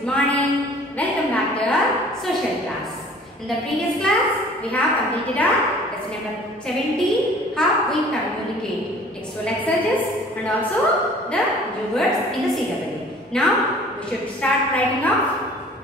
good morning. Welcome back to our social class. In the previous class, we have completed our lesson number 17, how we communicate textual exercises and also the new words in the CW. Now, we should start writing off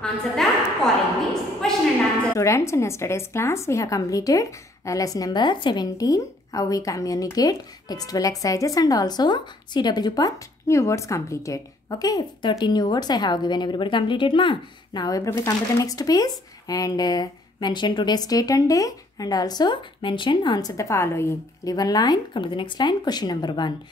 answer the following means question and answer. Students, in yesterday's class, we have completed uh, lesson number 17, how we communicate textual exercises and also CW part new words completed. Okay, 13 new words I have given everybody completed ma. Now everybody come to the next page and uh, mention today's date and day and also mention answer the following. Leave one line, come to the next line, question number one.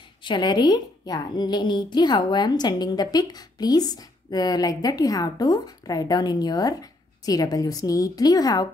Shall I read? Yeah, neatly how I am sending the pic. Please uh, like that you have to write down in your CWs. Neatly you have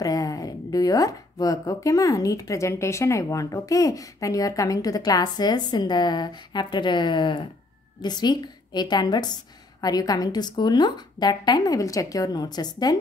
do your work. Okay ma, neat presentation I want. Okay, when you are coming to the classes in the after uh, this week 8th onwards. Are you coming to school no that time i will check your notes then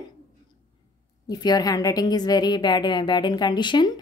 if your handwriting is very bad eh, bad in condition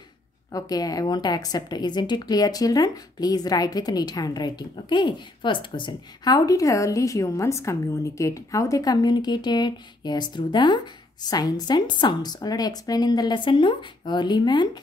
okay i won't accept. Isn't it clear children? Please write with neat handwriting okay? First question. How did early humans communicate? How they communicated? Yes through the signs and sounds. Already explained in the lesson no? Early man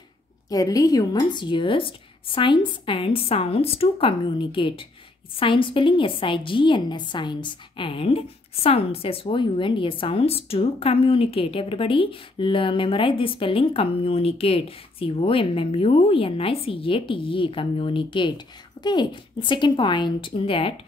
early humans used signs and sounds to communicate sign spelling S-I-G-N-S signs and sounds S-O-U-N-D-S sounds to communicate. Everybody memorize the spelling communicate. C-O-M-M-U-N-I-C-A-T-E communicate. Okay. Second point in that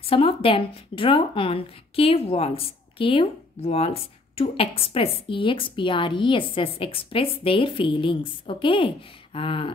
some of them draw on cave walls. Cave walls to express E-X-P-R-E-S-S express their feelings. Okay. Uh,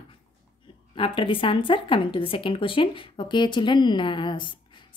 after this answer coming to the second question. Okay children uh,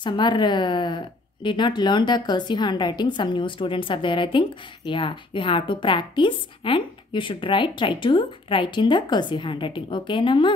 some are uh, did not learn the cursive handwriting. Some new students are there i think. Yeah you have to practice and you should write try to write in the cursive handwriting. Okay nama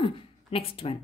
next one.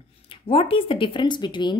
What is the difference between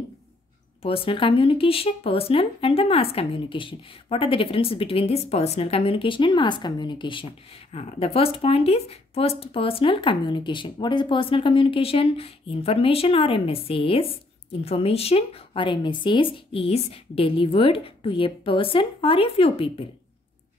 personal communication, personal and the mass communication. What are the differences between this personal communication and mass communication? Uh, the first point is first personal communication. What is personal communication? Information or a message. Information or a message is delivered to a person or a few people.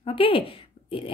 Okay.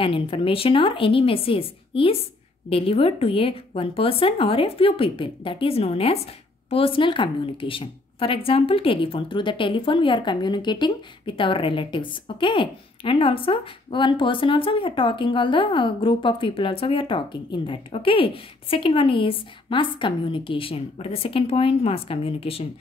An information or any message is delivered to a one person or a few people. That is known as personal communication. For example, telephone. Through the telephone, we are communicating with our relatives. Okay. And also, one person also we are talking, all the uh, group of people also we are talking in that. Okay. Second one is mass communication. What is the second point? Mass communication.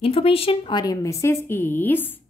Information or a message is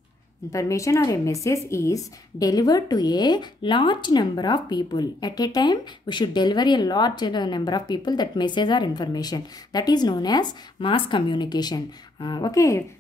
information or a message is delivered to a large number of people. At a time we should deliver a large number of people. That message or information. That is known as mass communication. Uh, okay.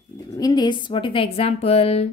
In this what is the example?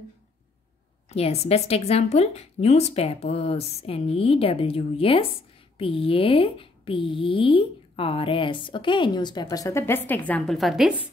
Yes best example newspapers. N e w s p a p e r s. Okay newspapers are the best example for this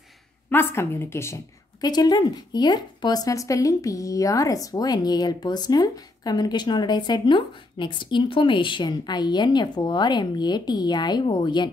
mass communication Okay children, here personal spelling P-E-R-S-O-N-A-L personal communication already I said no. Next information I-N-F-O-R-M-A-T-I-O-N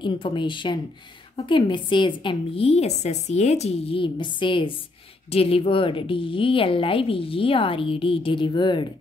information. Okay message M-E-S-S-A-G-E message. Delivered D-E-L-I-V-E-R-E-D delivered.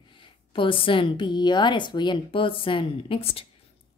Person P-E-R-S-O-N person. Next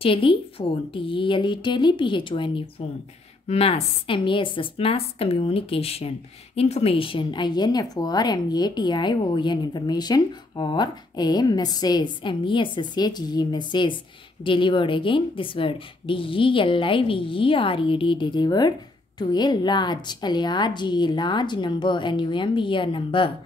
telephone T-E-L-E tele P-H-O-N-E phone mass m-a-s-s mass communication information i-n-f-o-r-m-a-t-i-o-n information or a message m-e-s-s-a-g-e message delivered again this word d-e-l-i-v-e-r-e-d delivered to a large l-a-r-g-e large number n-u-m-b-r number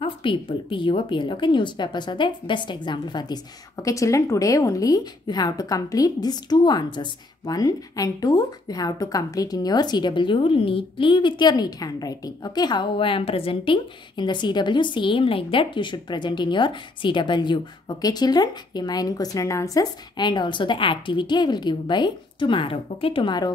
of people p-u-p-l okay? Newspapers are the best example for this. Okay children today only you have to complete these two answers. One and two you have to complete in your cw neatly with your neat handwriting. Okay how i am presenting in the cw same like that you should present in your cw okay children remaining question and answers and also the activity i will give by tomorrow. Okay tomorrow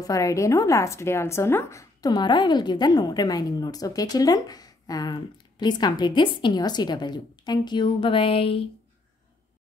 friday no? Last day also no? Tomorrow i will give the no remaining notes. Okay children um, Please complete this in your CW. Thank you. Bye-bye.